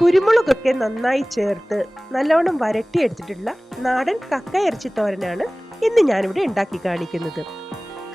കുരുമുളകൊക്കെ നന്നായി ചേർത്ത് നല്ലവണ്ണം വരട്ടിയെടുത്തിട്ടുള്ള നാടൻ കക്ക ഇറച്ചി തോരനാണ് ഇന്ന് ഞാനിവിടെ ഉണ്ടാക്കി കാണിക്കുന്നത്.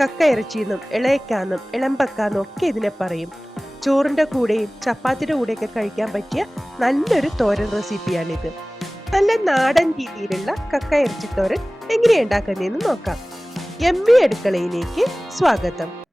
കക്ക ഇറച്ചിയെന്നും ഇളയക്കാന്നും ഇളമ്പക്കാന്നും ഒക്കെ ഇതിനെ പറയും. ചോറിന്റെ കൂടെയും ചപ്പാത്തിയുടെ കൂടെയൊക്കെ കഴിക്കാൻ പറ്റിയ നല്ലൊരു തോരൻ റെസിപ്പിയാണിത്. നല്ല നാടൻ രീതിയിലുള്ള കക്ക എങ്ങനെ ഉണ്ടാക്കുന്നതെന്ന് നോക്കാം. എമ്മി അടുക്കളയിലേക്ക് സ്വാഗതം.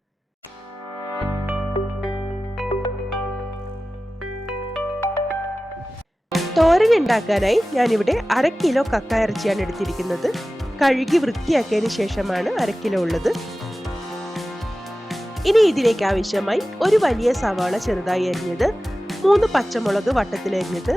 തോരൻ ഉണ്ടാക്കാനായി ഞാനിവിടെ അര കിലോ കക്ക ഇറച്ചിയാണ് എടുത്തിരിക്കുന്നത്. കഴുകി വൃത്തിയാക്കിയതിന് ശേഷമാണ് അര കിലോ ഉള്ളത്. ഇനി ഇതിലേക്ക് ആവശ്യമായി ഒരു വലിയ സവാള ചെറുതായി അരിഞ്ഞത് മൂന്ന് പച്ചമുളക് വട്ടത്തിൽ അരിഞ്ഞത്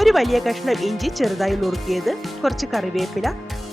ഒരു വലിയ കഷ്ണം ഇഞ്ചി ചെറുതായി നുറുക്കിയത് കുറച്ച് കറിവേപ്പില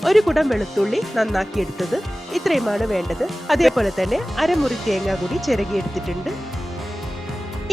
ഒരു കുടം വെളുത്തുള്ളി നന്നാക്കി എടുത്തത് ഇത്രയുമാണ് വേണ്ടത്. അതേപോലെ തന്നെ അരമുറി തേങ്ങ കൂടി ചിരകിയെടുത്തിട്ടുണ്ട്.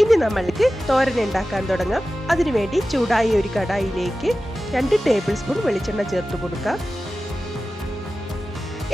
ഇനി നമ്മൾക്ക് തോരൻ ഉണ്ടാക്കാൻ തുടങ്ങാം. അതിനുവേണ്ടി ചൂടായ ഒരു കടായിലേക്ക് രണ്ട് ടേബിൾ സ്പൂൺ വെളിച്ചെണ്ണ ചേർത്ത് കൊടുക്കാം.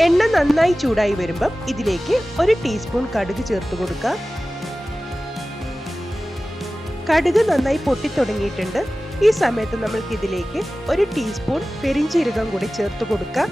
എണ്ണ നന്നായി ചൂടായി വരുമ്പം ഇതിലേക്ക് ഒരു ടീസ്പൂൺ കടുക് ചേർത്ത് കൊടുക്കാം. കടുക് നന്നായി പൊട്ടിത്തുടങ്ങിയിട്ടുണ്ട് ഈ സമയത്ത് നമ്മൾക്ക് ഇതിലേക്ക് ഒരു ടീസ്പൂൺ പെരിഞ്ചീരകം കൂടി ചേർത്ത് കൊടുക്കാം.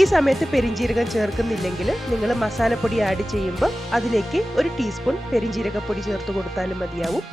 ഈ സമയത്ത് പെരിഞ്ചീരകം ചേർക്കുന്നില്ലെങ്കിൽ നിങ്ങൾ മസാലപ്പൊടി ആഡ് ചെയ്യുമ്പോൾ അതിലേക്ക് ഒരു ടീസ്പൂൺ പെരിഞ്ചീരകപ്പൊടി ചേർത്ത് കൊടുത്താലും മതിയാവും.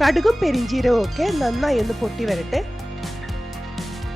കടുകും പെരിഞ്ചീരകവും ഒക്കെ നന്നായി ഒന്ന് പൊട്ടി വരട്ടെ.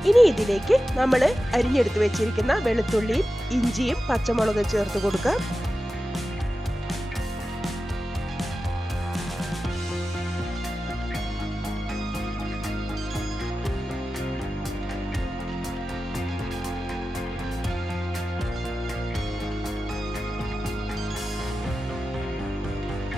ഇനി ഇതിലേക്ക് നമ്മൾ അരിഞ്ഞെടുത്ത് വെച്ചിരിക്കുന്ന വെളുത്തുള്ളിയും ഇഞ്ചിയും പച്ചമുളകും ചേർത്ത് കൊടുക്കാം.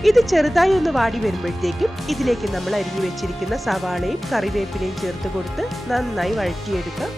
ഇത് ചെറുതായി ഒന്ന് വാടി വരുമ്പോഴത്തേക്കും ഇതിലേക്ക് നമ്മൾ അരിഞ്ഞു വെച്ചിരിക്കുന്ന സവാളയും കറിവേപ്പിലയും ചേർത്ത് കൊടുത്ത് നന്നായി വഴറ്റിയെടുക്കാം.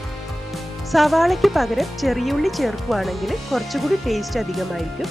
സവാളയ്ക്ക് പകരം ചെറിയുള്ളി ചേർക്കുകയാണെങ്കിൽ കുറച്ചുകൂടി ടേസ്റ്റ് അധികമായിരിക്കും.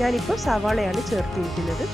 ഞാനിപ്പോൾ സവാളയാണ് ചേർത്തിരിക്കുന്നത്.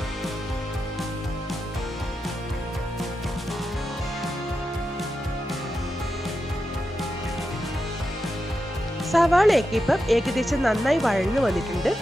സവാളയൊക്കെ ഇപ്പം ഏകദേശം നന്നായി വഴന്നു വന്നിട്ടുണ്ട്.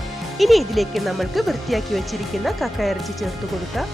ഇനി ഇതിലേക്ക് നമ്മൾക്ക് വൃത്തിയാക്കി വെച്ചിരിക്കുന്ന കക്ക ഇറച്ചി ചേർത്ത് കൊടുക്കാം.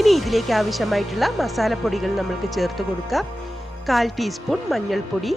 ഇനി ഇതിലേക്ക് ആവശ്യമായിട്ടുള്ള മസാലപ്പൊടികൾ നമ്മൾക്ക് ചേർത്ത് കൊടുക്കാം. കാൽ ടീസ്പൂൺ മഞ്ഞൾപ്പൊടി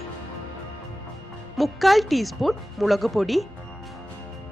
മുക്കാൽ ടീസ്പൂൺ മുളക് പൊടി.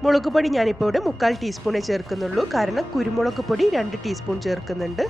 മുളക് പൊടി ഞാനിപ്പോൾ ഇവിടെ മുക്കാൽ ടീസ്പൂണേ ചേർക്കുന്നുള്ളൂ. കാരണം കുരുമുളക് പൊടി രണ്ട് ടീസ്പൂൺ ചേർക്കുന്നുണ്ട്.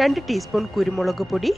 രണ്ട് ടീസ്പൂൺ കുരുമുളക് പൊടി.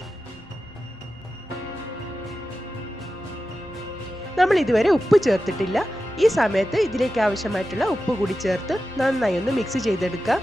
നമ്മൾ ഇതുവരെ ഉപ്പ് ചേർത്തിട്ടില്ല. ഈ സമയത്ത് ഇതിലേക്ക് ആവശ്യമായിട്ടുള്ള ഉപ്പ് കൂടി ചേർത്ത് നന്നായി ഒന്ന് മിക്സ് ചെയ്തെടുക്കുക.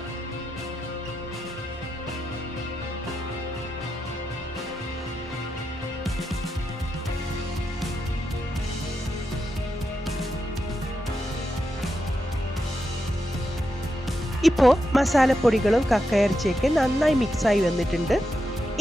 ഇപ്പോൾ മസാലപ്പൊടികളും കക്കയിറച്ചിയൊക്കെ നന്നായി മിക്സായി വന്നിട്ടുണ്ട്.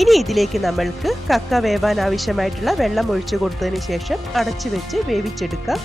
ഇനി ഇതിലേക്ക് നമ്മൾക്ക് കക്ക വേവാൻ ആവശ്യമായിട്ടുള്ള വെള്ളം ഒഴിച്ചു കൊടുത്തതിന് ശേഷം അടച്ചു വെച്ച് വേവിച്ചെടുക്കാം.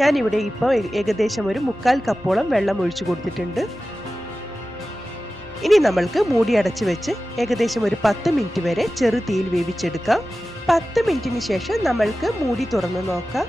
ഞാനിവിടെ ഇപ്പോൾ ഏകദേശം ഒരു മുക്കാൽ കപ്പോളം വെള്ളം ഒഴിച്ചു കൊടുത്തിട്ടുണ്ട്. ഇനി നമ്മൾക്ക് മൂടി അടച്ചു വെച്ച് ഏകദേശം ഒരു പത്ത് മിനിറ്റ് വരെ ചെറു തീയിൽ വേവിച്ചെടുക്കാം. പത്ത് മിനിറ്റിന് ശേഷം നമ്മൾക്ക് മൂടി തുറന്ന് നോക്കാം.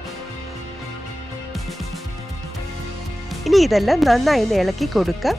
ഇനി ഇതെല്ലാം നന്നായി ഒന്ന് ഇളക്കി കൊടുക്കാം.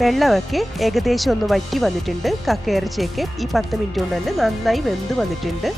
വെള്ളമൊക്കെ ഏകദേശം ഒന്ന് വറ്റി വന്നിട്ടുണ്ട്. കക്കയിറച്ചിയൊക്കെ ഈ പത്ത് മിനിറ്റ് കൊണ്ട് തന്നെ നന്നായി വെന്ത് വന്നിട്ടുണ്ട്.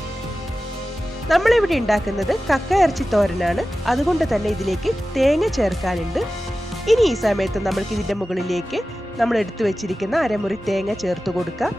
നമ്മളിവിടെ ഉണ്ടാക്കുന്നത് കക്ക ഇറച്ചി തോരനാണ്. അതുകൊണ്ട് തന്നെ ഇതിലേക്ക് തേങ്ങ ചേർക്കാനുണ്ട്. ഇനി ഈ സമയത്ത് നമ്മൾക്ക് ഇതിന്റെ മുകളിലേക്ക് നമ്മൾ എടുത്തു വെച്ചിരിക്കുന്ന അരമുറി തേങ്ങ ചേർത്ത് കൊടുക്കാം.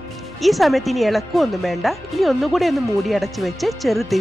ഈ സമയത്ത് ഇനി ഇളക്കുമൊന്നും വേണ്ട. ഇനി ഒന്നുകൂടി ഒന്ന് മൂടി അടച്ചു വെച്ച് ചെറുതീ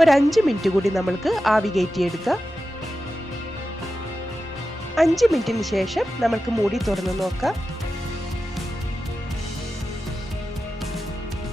ഒരു അഞ്ച് മിനിറ്റ് കൂടി നമ്മൾക്ക് ആവി കയറ്റിയെടുക്കാം. അഞ്ച് മിനിറ്റിന് ശേഷം നമ്മൾക്ക് മൂടി തുറന്ന് നോക്കാം.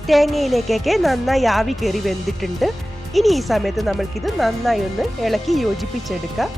തേങ്ങയിലേക്കൊക്കെ നന്നായി ആവി കയറി വെന്തിട്ടുണ്ട്. ഇനി ഈ സമയത്ത് നമ്മൾക്കിത് നന്നായി ഒന്ന് ഇളക്കി യോജിപ്പിച്ചെടുക്കാം.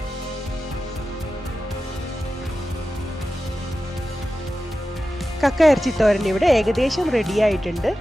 കക്ക ഇറച്ചി തോരൻ ഇവിടെ ഏകദേശം റെഡി ആയിട്ടുണ്ട്.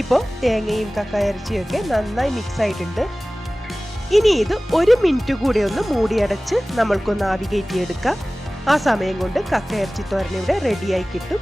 ഇപ്പോൾ തേങ്ങയും കക്ക ഇറച്ചിയൊക്കെ നന്നായി മിക്സ് ആയിട്ടുണ്ട്. ഇനി ഇത് ഒരു മിനിറ്റ് കൂടി ഒന്ന് മൂടിയടച്ച് നമ്മൾക്കൊന്ന് ആവികേറ്റിയെടുക്കാം. ആ സമയം കൊണ്ട് കക്ക ഇറച്ചി തോരൻ ഇവിടെ റെഡിയായി കിട്ടും.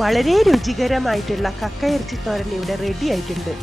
വളരെ രുചികരമായിട്ടുള്ള കക്ക ഇറച്ചി തോരൻ ഇവിടെ റെഡി ആയിട്ടുണ്ട്.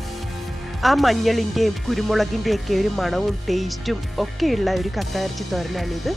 ആ മഞ്ഞളിന്റെയും കുരുമുളകിന്റെയൊക്കെ ഒരു മണവും ടേസ്റ്റും ഒക്കെയുള്ള ഒരു കക്കയിറച്ചി തോരനാണിത്.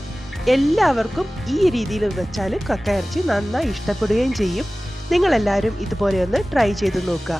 എല്ലാവർക്കും ഈ രീതിയിൽ വെച്ചാൽ കക്കയിറച്ചി നന്നായി ഇഷ്ടപ്പെടുകയും ചെയ്യും. നിങ്ങളെല്ലാവരും ഇതുപോലെ ഒന്ന് ട്രൈ ചെയ്ത് നോക്കുക.